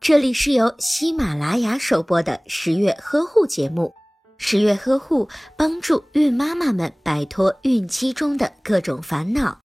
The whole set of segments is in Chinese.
这里是由喜马拉雅首播的十月呵护节目。十月呵护帮助孕妈妈们摆脱孕期中的各种烦恼。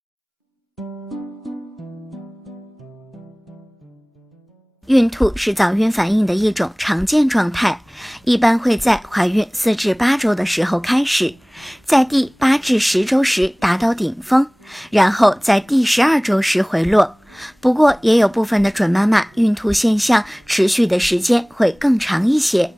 孕吐是早孕反应的一种常见状态，一般会在怀孕四至八周的时候开始，在第八至十周时达到顶峰，然后在第十二周时回落。不过，也有部分的准妈妈孕吐现象持续的时间会更长一些。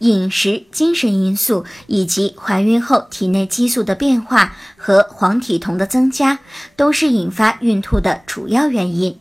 饮食、精神因素以及怀孕后体内激素的变化和黄体酮的增加，都是引发孕吐的主要原因。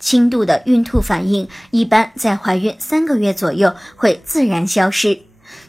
轻度的孕吐反应一般在怀孕三个月左右会自然消失。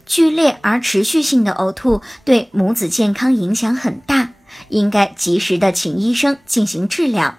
剧烈而持续性的呕吐对母子健康影响很大，应该及时的请医生进行治疗。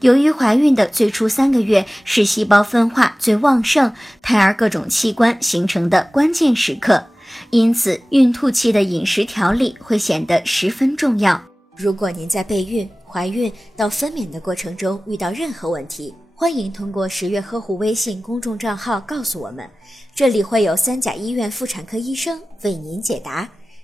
由于怀孕的最初三个月是细胞分化最旺盛、胎儿各种器官形成的关键时刻，因此孕吐期的饮食调理会显得十分重要。如果您在备孕、怀孕到分娩的过程中遇到任何问题，欢迎通过十月呵护微信公众账号告诉我们，这里会有三甲医院妇产科医生为您解答。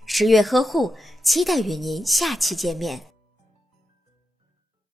十月呵护，期待与您下期见面。